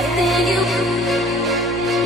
everything you,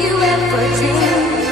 you ever dreamed.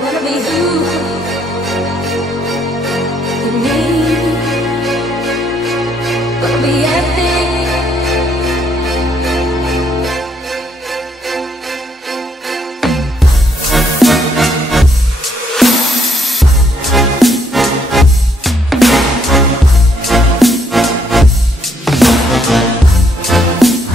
Wanna be who you need.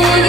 it